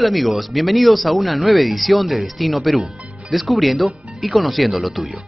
Hola amigos, bienvenidos a una nueva edición de Destino Perú, descubriendo y conociendo lo tuyo.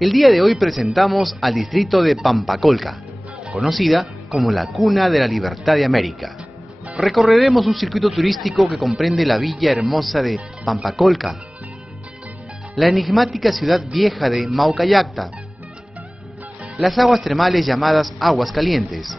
El día de hoy presentamos al distrito de Pampacolca, conocida como la cuna de la libertad de América. Recorreremos un circuito turístico que comprende la villa hermosa de Pampacolca, la enigmática ciudad vieja de Maucayacta, las aguas termales llamadas aguas calientes,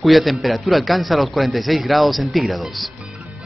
cuya temperatura alcanza los 46 grados centígrados,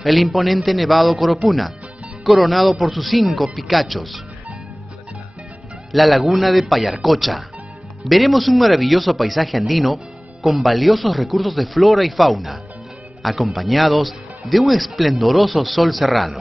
el imponente nevado Coropuna, coronado por sus cinco picachos, la laguna de Payarcocha. Veremos un maravilloso paisaje andino con valiosos recursos de flora y fauna, acompañados de un esplendoroso sol serrano.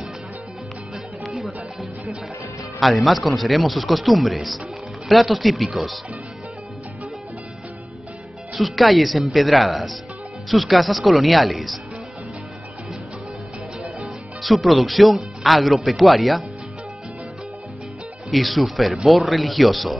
Además conoceremos sus costumbres, platos típicos, sus calles empedradas, sus casas coloniales, su producción agropecuaria y su fervor religioso.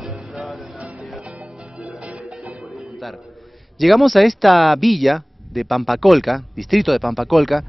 Llegamos a esta villa de Pampacolca, distrito de Pampacolca,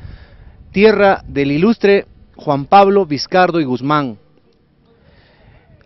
tierra del ilustre Juan Pablo Vizcardo y Guzmán.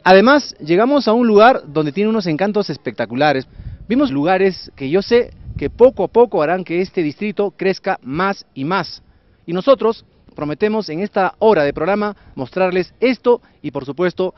Además, llegamos a un lugar donde tiene unos encantos espectaculares. Vimos lugares que yo sé que poco a poco harán que este distrito crezca más y más. Y nosotros prometemos en esta hora de programa mostrarles esto y por supuesto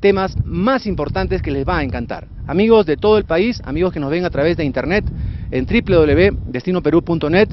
temas más importantes que les va a encantar. Amigos de todo el país, amigos que nos ven a través de internet en www.destinoperú.net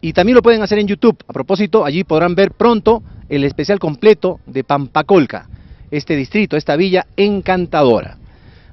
y también lo pueden hacer en YouTube. A propósito, allí podrán ver pronto el especial completo de Pampacolca, este distrito, esta villa encantadora.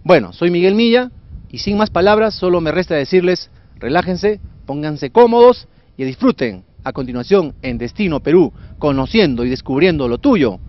Bueno, soy Miguel Milla y sin más palabras, solo me resta decirles, relájense, pónganse cómodos y disfruten a continuación en Destino Perú, conociendo y descubriendo lo tuyo,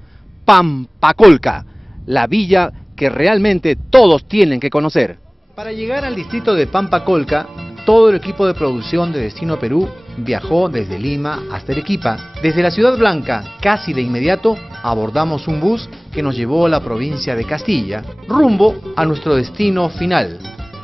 Pampacolca, la villa que realmente todos tienen que conocer. Para llegar al distrito de Pampacolca, todo el equipo de producción de Destino Perú viajó desde Lima hasta Arequipa. Desde la Ciudad Blanca, casi de inmediato, abordamos un bus que nos llevó a la provincia de Castilla, rumbo a nuestro destino final,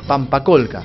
Pampacolca.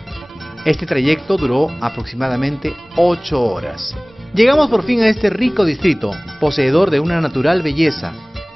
Este trayecto duró aproximadamente 8 horas. Llegamos por fin a este rico distrito, poseedor de una natural belleza,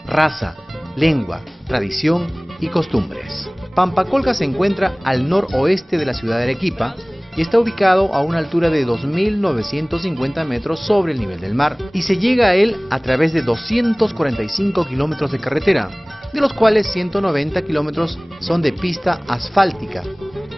raza, lengua, tradición y costumbres. Pampacolca se encuentra al noroeste de la ciudad de Arequipa y está ubicado a una altura de 2.950 metros sobre el nivel del mar y se llega a él a través de 245 kilómetros de carretera, de los cuales 190 kilómetros son de pista asfáltica.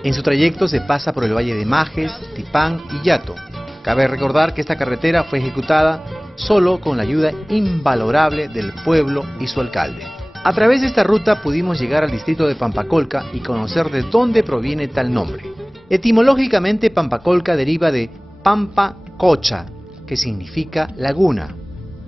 En su trayecto se pasa por el valle de Majes, Tipán y Yato, Cabe recordar que esta carretera fue ejecutada solo con la ayuda invalorable del pueblo y su alcalde. A través de esta ruta pudimos llegar al distrito de Pampacolca y conocer de dónde proviene tal nombre. Etimológicamente Pampacolca deriva de Pampa Cocha, que significa laguna.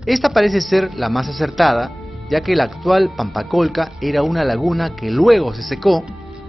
Esta parece ser la más acertada, ya que la actual Pampacolca era una laguna que luego se secó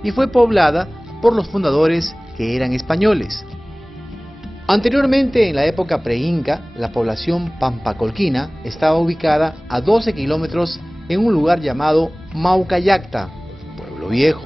y fue poblada por los fundadores que eran españoles, Anteriormente, en la época pre-inca, la población pampacolquina estaba ubicada a 12 kilómetros en un lugar llamado Maucayacta, Pueblo Viejo,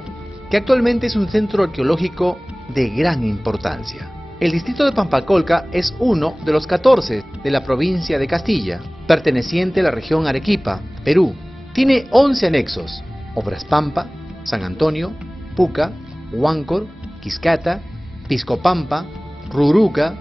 que actualmente es un centro arqueológico de gran importancia. El distrito de Pampacolca es uno de los 14 de la provincia de Castilla, perteneciente a la región Arequipa, Perú. Tiene 11 anexos, Obras Pampa, San Antonio, Puca, Huáncor, Quiscata, Piscopampa, Ruruca,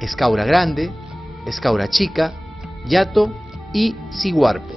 Escaura Grande, Escaura Chica, Yato y Siguarpo,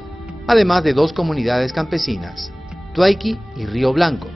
además de dos comunidades campesinas, Tuaiqui y Río Blanco.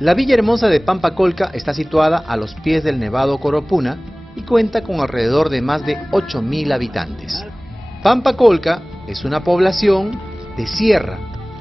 La Villa Hermosa de Pampacolca está situada a los pies del Nevado Coropuna y cuenta con alrededor de más de 8.000 habitantes. Pampacolca es una población de sierra,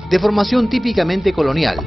de formación típicamente colonial,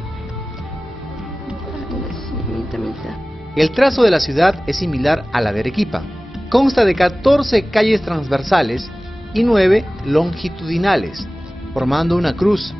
El trazo de la ciudad es similar a la de Arequipa. Consta de 14 calles transversales y 9 longitudinales, formando una cruz.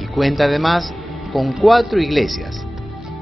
Y cuenta además con cuatro iglesias,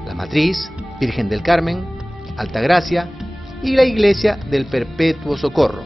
la Matriz, Virgen del Carmen, Altagracia y la Iglesia del Perpetuo Socorro,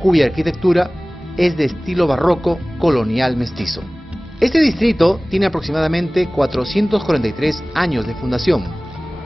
cuya arquitectura es de estilo barroco colonial mestizo. Este distrito tiene aproximadamente 443 años de fundación,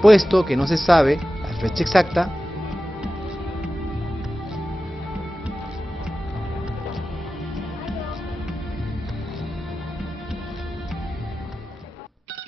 puesto que no se sabe la fecha exacta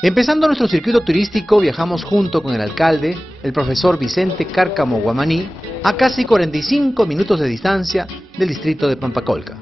Empezando nuestro circuito turístico, viajamos junto con el alcalde, el profesor Vicente Cárcamo Guamaní, a casi 45 minutos de distancia del distrito de Pampacolca.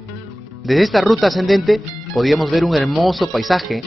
Desde esta ruta ascendente podíamos ver un hermoso paisaje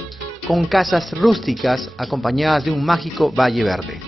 con casas rústicas acompañadas de un mágico valle verde.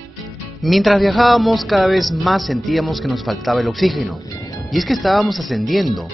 Mientras viajábamos cada vez más sentíamos que nos faltaba el oxígeno, y es que estábamos ascendiendo,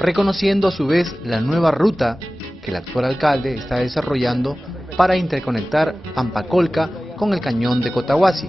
reconociendo a su vez la nueva ruta que el actual alcalde está desarrollando para interconectar Pampacolca con el cañón de Cotahuasi.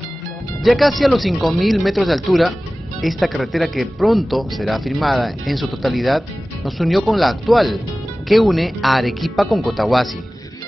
Ya casi a los 5.000 metros de altura, esta carretera que pronto será firmada en su totalidad nos unió con la actual, que une a Arequipa con Cotahuasi.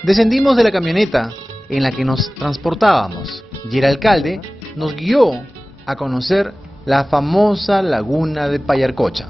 Descendimos de la camioneta en la que nos transportábamos y el alcalde nos guió a conocer la famosa laguna de Payarcocha.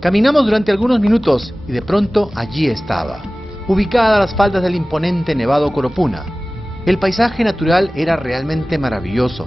Caminamos durante algunos minutos y de pronto allí estaba, ubicada a las faldas del imponente Nevado Coropuna. El paisaje natural era realmente maravilloso,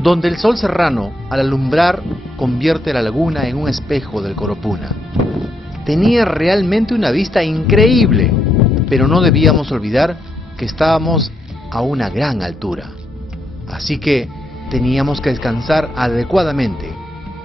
donde el sol serrano, al alumbrar, convierte la laguna en un espejo del Coropuna. Tenía realmente una vista increíble, pero no debíamos olvidar que estábamos a una gran altura. Así que teníamos que descansar adecuadamente,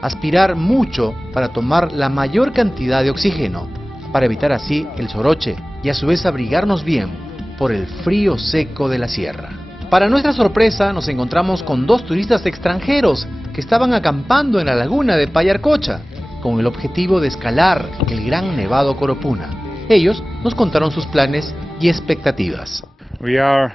aspirar mucho para tomar la mayor cantidad de oxígeno, para evitar así el soroche y a su vez abrigarnos bien por el frío seco de la sierra. Para nuestra sorpresa nos encontramos con dos turistas extranjeros que estaban acampando en la laguna de Payarcocha con el objetivo de escalar el gran nevado Coropuna. Ellos nos contaron sus planes y expectativas. We are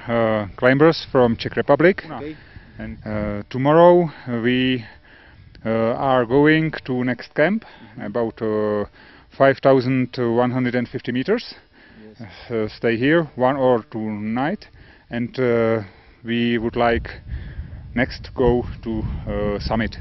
uh, climbers from Czech Republic and uh, tomorrow we uh, are going to next camp about 5150 meters. Uh, stay here one or two night and uh, we would like next go to uh, summit.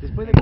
Después de.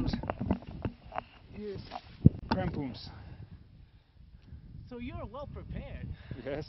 So you're well prepared. Yes.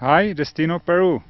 Hi, Destino Peru.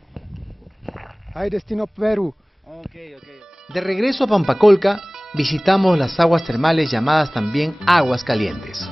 Hay destino Perú. Okay, okay. De regreso a Pampacolca, visitamos las aguas termales llamadas también aguas calientes,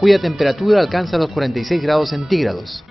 cuya temperatura alcanza los 46 grados centígrados.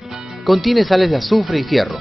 Contiene sales de azufre y fierro,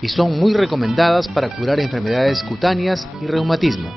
y son muy recomendadas para curar enfermedades cutáneas y reumatismo.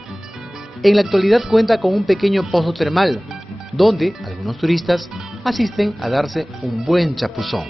En la actualidad cuenta con un pequeño pozo termal, donde algunos turistas asisten a darse un buen chapuzón.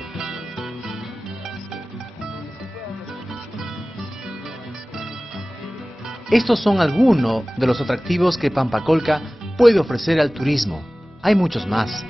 Estos son algunos de los atractivos que Pampacolca puede ofrecer al turismo. Hay muchos más.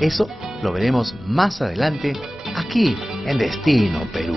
Eso lo veremos más adelante aquí en Destino Perú.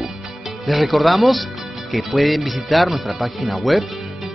Les recordamos que pueden visitar nuestra página web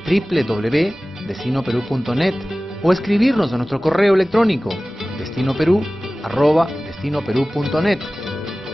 www.destinoperú.net o escribirnos a nuestro correo electrónico destinoperú@destinoperú.net.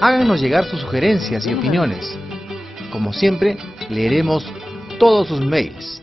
Háganos llegar sus sugerencias y opiniones. Como siempre, leeremos todos sus mails.